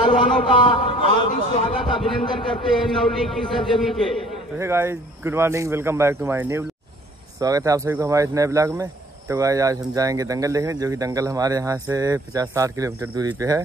पहलवानों का हार्दिक स्वागत अभिनंदन करते हैं नवली की सरजमी के। तो है guys good morning welcome back to my new स्वागत है आप सभी को हमारे इस नए ब्लॉग में। तो गाइस आज हम जाएँगे दंगल देखने जो कि दंगल हमारे यहाँ से पचास साठ किलोमीटर दूरी पे है।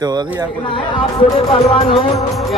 तो अभी आपको आप छोटे पहलवान हो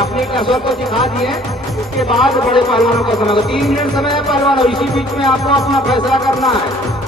अपने कसर को दिखा दिए। उसके बाद बड़े पहलवानों का समय तीन मिनट समय है पहलवान इसी बीच में आपको अपना फैसला करना है।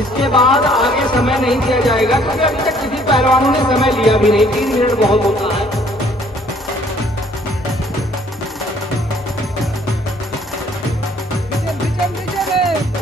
इसके बाद आगे समय नहीं दिया जाएगा क्योंकि अभी तक किसी पहलवानों ने समय लिया भी नहीं। तीन मिनट बहुत होता है।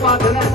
बात है ना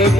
बहुत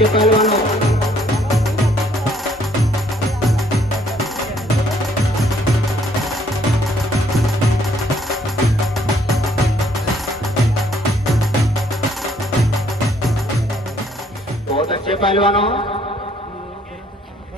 अच्छे पहलवानों।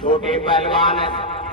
छोटे पहलवान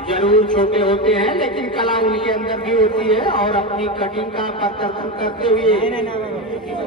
ज़रूर छोटे होते हैं, लेकिन कला उनके अंदर भी होती है और अपनी कटिंग का प्रदर्शन करते हुए।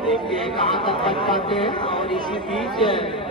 देखते हैं कहाँ तक बच पाते हैं और इसी बीच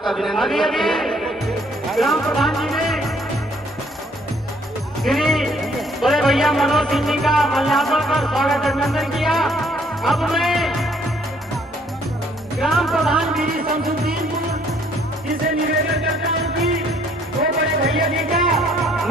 अभी अभी। ग्राम प्रधान जी ने श्री बड़े भैया मनोज सिंह जी का मल्यार्पण कर स्वागत अभिनंदन किया। अब मैं ग्राम प्रधान गिरी शमसुद्दीनपुर जिसे निवेदन करता हूँ कि वो बड़े भैया जी का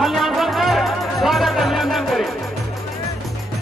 मल्यार्पण कर स्वागत अभिनंदन करें।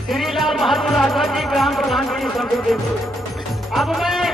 श्री लाल बहादुर राठौर जी ग्राम प्रधान गिरी शमसुद्दीनपुर अब मैं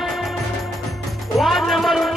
वार्ड नंबर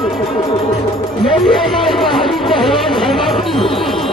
मेरी आवाज़ बहाली पहलवान हेमावती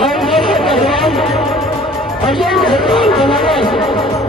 और मेरे पहलवान अजय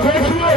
देखिए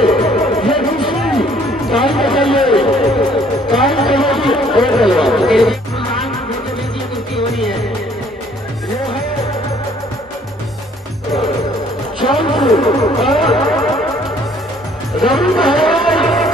ये दूसरी काम बताइए काम और पहलवान रवि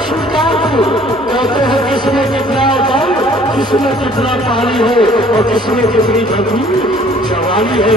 सुल्तानपुर कहते हैं किसमें कितना दम किसमें कितना पानी है और किसमें कितनी धरती? जवानी है।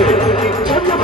चंद्र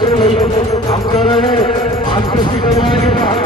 चल रही हम कर रहे हैं करवाएँगे तो हम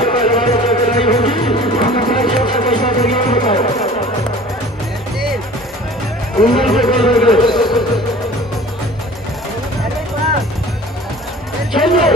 पैसा देंगे बताओ। उम्र से कर रहे खिलाओ चलिए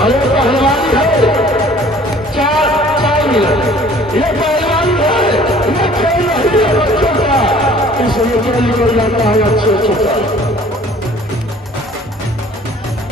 अरे, पहलवानी है।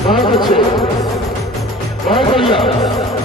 बहुत अच्छे बहुत बढ़िया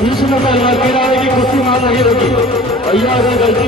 बीच में पहलवान कह रहा कि कुश्ती होगी भैया अगर गलती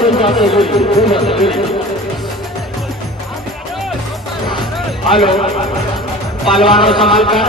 चल जाते हेलो पहलवानों संभाल कर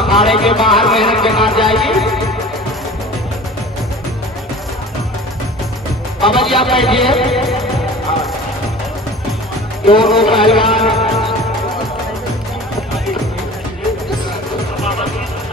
अखाड़े के बाहर मेहनत बेकार जाएगी। बाबा जी आप बैठिए दोनों पहलवान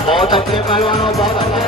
बहुत अच्छे पहलवानों बहुत अच्छे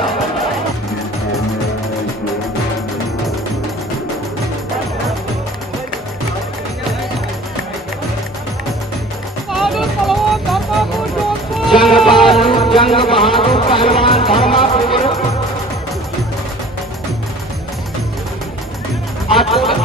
जंग बहादुर जंग बहादुर पहलवान।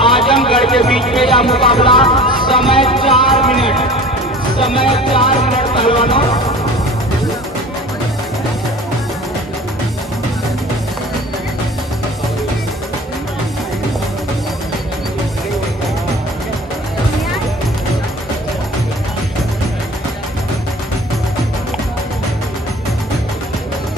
आजमगढ़ के बीच में यह मुकाबला। समय चार मिनट। समय चार मिनट, पहलवानों।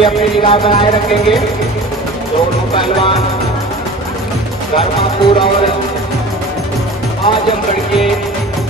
अपनी निगाह बनाए रखेंगे। दोनों पहलवान। धर्मापुर और आजमगढ़ के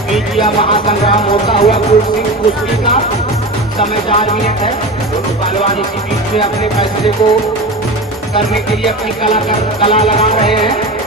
बीच महासंग्राम होता हुआ कुर्सी कुश्ती का समय चार मिनट है। दोनों पहलवान इसी बीच में अपने फैसले को करने के लिए अपनी कला कर, कला लगा रहे हैं।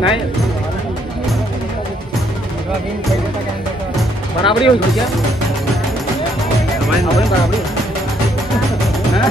नहीं। बराबरी होगी क्या? हमारे हमारे बराबरी हाँ।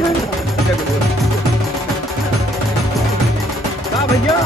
हाँ भैया।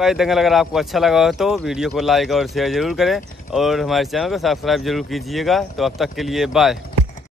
भाई, दंगल अगर आपको अच्छा लगा हो तो वीडियो को लाइक और शेयर ज़रूर करें और हमारे चैनल को सब्सक्राइब ज़रूर कीजिएगा। तो अब तक के लिए बाय